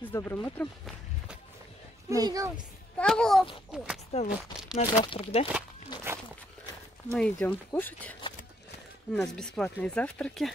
С добрым утром. Мы идем в столовку. В столовку. На завтрак, да? Мы идем кушать. У нас бесплатные завтраки.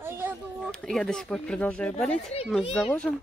А я до сих пор продолжаю болеть. Нос заложен.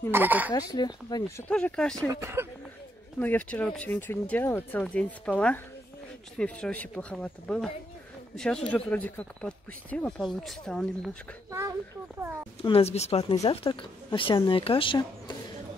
Немного кашляю. Ванюша тоже кашляет. Но я вчера вообще ничего не делала. Целый день спала. Что-то мне вчера вообще плоховато было. Сейчас уже вроде как подпустила. Получше стало немножко. мам, папа. У нас бесплатный завтрак. Овсяная каша.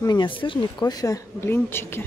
У меня сырник, кофе, блинчики.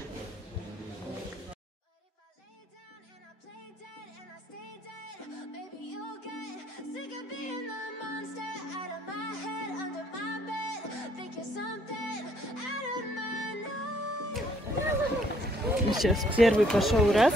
Сейчас первый пошел раз,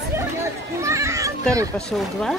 второй пошел два.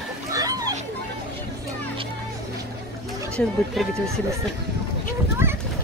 Сейчас будет прыгать Василиса.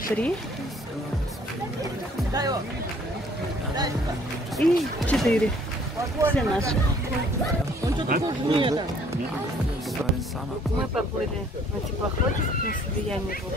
Три. И четыре. Все наши. Мы поплыли на теплоходе на слияние двух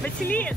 Василис!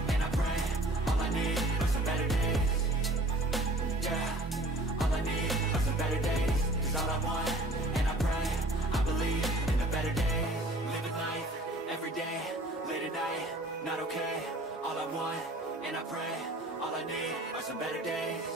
late at night Not okay, all I want, and I pray All I need are some better days.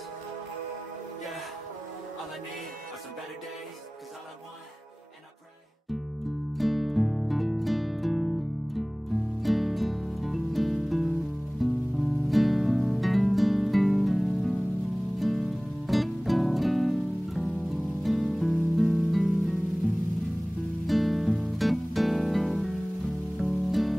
Yeah, all I need are some better days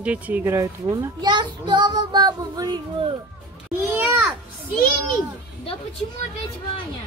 Дети играют в Луна. Я снова маму выиграю. Нет, синий. Да почему опять Ваня?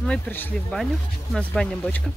Мы пришли в баню. У нас баня-бочка.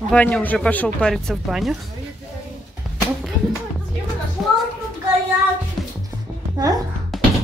Ваня уже пошел париться в баню. А?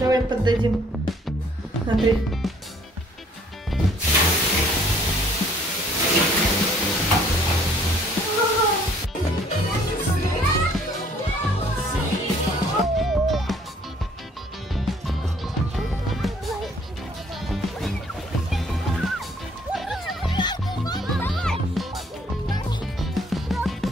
Давай поддадим. Смотри.